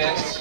first.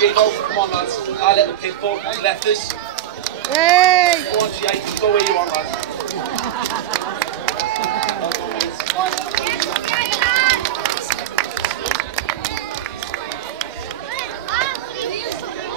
Jago, come on lads. Our little pit bull, left us. Hey! Go on, Jay, you go where you want, lad.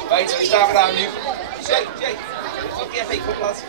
Right, we start our new. Jay, Jay, look the FA Cup, lads.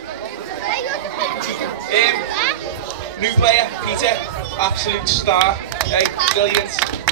Um, new player, Peter, absolute star. Hey, brilliant.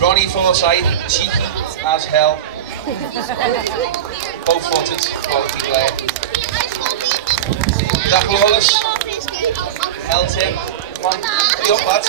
Ronnie van der Zijde, cheeky as hell. Both footed, quality player. Zach Lawless, held him. One, young lad.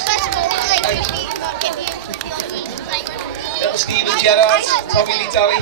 Little Steven Gerrard, Tommy Lee Daly,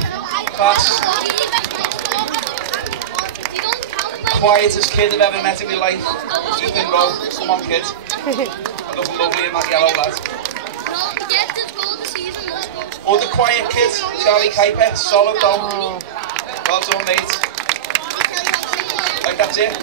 pass. Quietest kid I've ever met in my life. Ethan Rowe, come on kid. I love lovely in that yellow lad. Oh, Other quiet kid, Charlie Kuiper, solid though. Well done mate. Like that's it.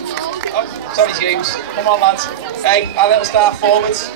Oh, sorry James. Come on lads. Hey, our little star forwards.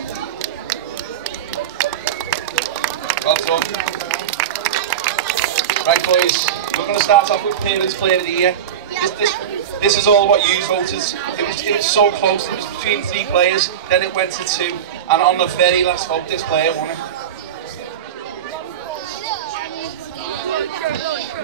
Well done. Right boys, we're going to start off with Parents Player of the Year. This, this, this is all what you voted. It was, it was so close, it was between three players, then it went to two, and on the very last vote this player won it.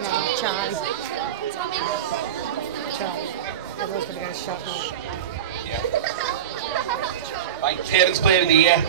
No, Charlie. Charlie. Everyone's gonna get a shot now. Right, Parents Player of the Year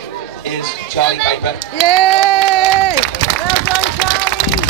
is Charlie Piper. Yay! Well done, Charlie!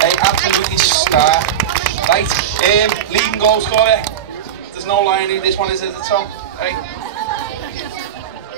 Hey, absolutely star. Right, um, leading goal scorer. There's no line who this one is at the top. Right.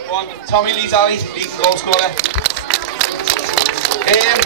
Go on, Tommy Lee Daly, leading goal scorer. Um,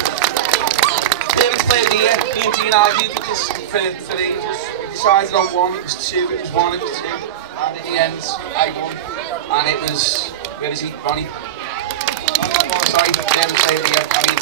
Parents Player of the me and Dean argued with this for, for ages. We decided on one, it was two, it was one, it was two. And in the end, I won. And it was, where is he, Ronnie? Oh, sorry, of the Year. I mean,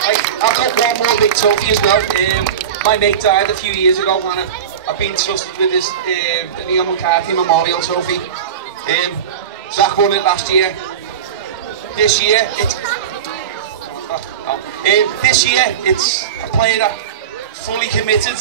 I, I've got one more big trophy as well. Um, my mate died a few years ago and I've, I've been trusted with this um, the Neil McCarthy Memorial Trophy. Um, Zach won it last year. This year, it's... Oh, oh. Um, this year, it's a player that fully committed,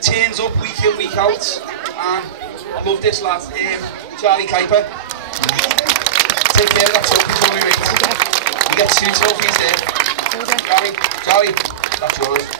turns up week in, week out, and I love this lad, um, Charlie Kuiper. Take care of that trophy for me, mate. You get two trophies there. Charlie, Charlie, that's yours.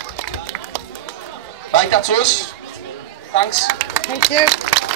Right, that's us. Thanks. Thank you.